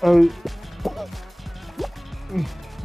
Oh.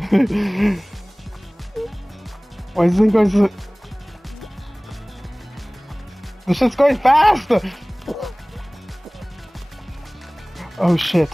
Why is it going so... The shit's going fast! Oh shit.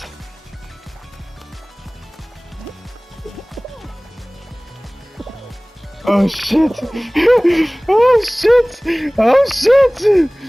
Oh shit! Oh shit! Oh shit!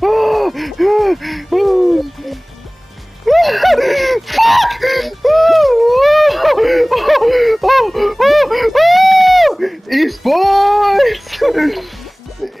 Oh, Esports!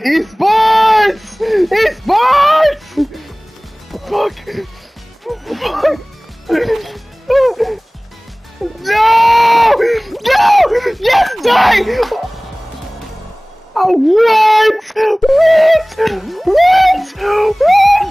Esports! Esports! Fuck! Fuck! No! No! Yes, die! Oh, what? What? What? What?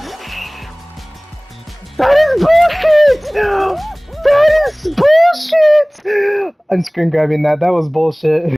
I'm screen grabbing that. That was bullshit.